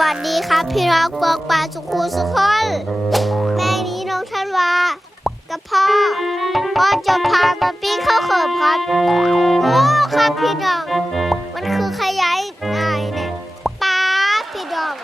วัสดีครับ พี่น้องปองปลาสุคูสุคนแม่นี้น้องท่านวา กับพ่อ พ่อจะพามาปิ้งข้าวเขิมครับโอ้ครับพี่น้อง มันคือขยายนายเนี่ยปลาพี่น้อง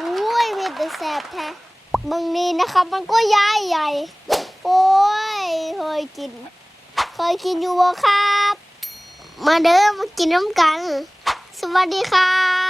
อุ้ยมีแต่แสบแท้บางนี้นะครับมันก็ย้ายใหญ่ โอ้ยเคยกิน เคยกินอยู่บ่ครับ มาเด้อมากินน้ำกัน สวัสดีครับ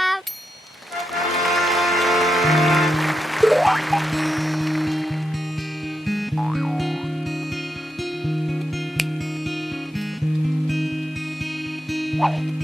What?